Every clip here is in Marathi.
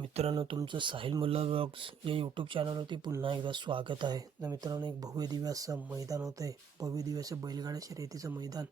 मित्रांनो तुमचं साहिल मुल्ला ब्लॉग्स या यूट्यूब चॅनलवरती पुन्हा एकदा स्वागत आहे. तर मित्रांनो एक भव्य दिव्य मैदान होतं आहे भव्य दिव्य बैलगाड्या शर्यतीचं मैदान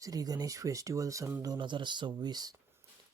श्री गणेश फेस्टिवल सन दोन हजार सव्वीस.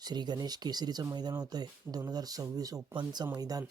श्री गणेश केसरीचं मैदान होतं आहे दोन हजार सव्वीस ओपनचं मैदान.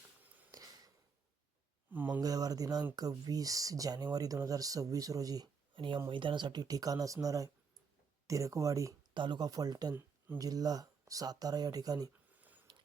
मंगळवार दिनांक वीस जानेवारी दोन हजार सव्वीस रोजी. आणि या मैदानासाठी ठिकाण असणार आहे तिरकवाडी तालुका फलटण जिल्हा सातारा या ठिकाणी.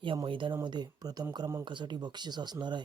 या मैदानामध्ये प्रथम क्रमांकासाठी बक्षीस असणार आहे.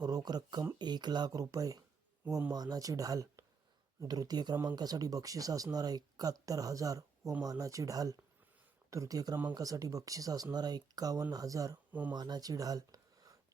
रोख रक्कम एक लाख रुपये व मानाची ढाल. तृतीय क्रमांकासाठी बक्षीस असणार आहे एकाहत्तर हजार व मानाची ढाल. तृतीय क्रमांकासाठी बक्षीस असणार आहे एक्कावन्न हजार व मानाची ढाल.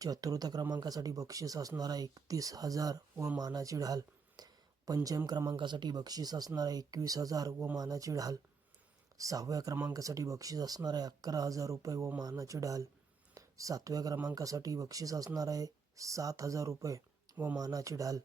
चतुर्थ क्रमांकासाठी बक्षीस असणार आहे एकतीस हजार व मानाची ढाल. पंचम क्रमांकासाठी बक्षीस असणार आहे एकवीस हजार व मानाची ढाल. सहाव्या क्रमांकासाठी बक्षीस असणार आहे अकरा हजार रुपये व मानाची ढाल. सातव्या क्रमांकासाठी बक्षीस असणार आहे सात हजार रुपये व मानाची ढाल.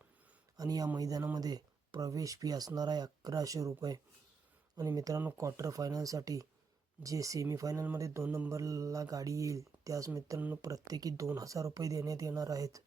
आणि या मैदानामध्ये प्रवेश फी असणार आहे अकराशे रुपये. आणि मित्रांनो क्वार्टर फायनलसाठी जे सेमीफायनलमध्ये दोन नंबरला गाडी येईल त्यास मित्रांनो प्रत्येकी दोन हजार रुपये देण्यात येणार आहेत.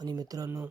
आणि मित्रांनो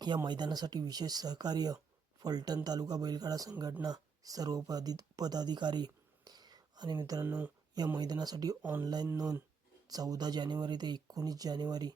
या मैदानासाठी विशेष सहकार्य फलटण तालुका बैलगाडा संघटना सर्व पदी पदाधिकारी आणि मित्रांनो या मैदानासाठी ऑनलाईन नोंद चौदा जानेवारी ते एकोणीस जानेवारी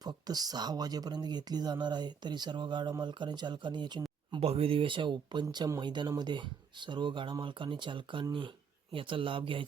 फक्त सहा वाजेपर्यंत घेतली जाणार आहे. तरी सर्व गाडा मालकांनी चालकांनी याची भव्य दिवस ओपनच्या मैदानामध्ये सर्व गाडा मालकांनी चालकांनी याचा लाभ घ्यायचा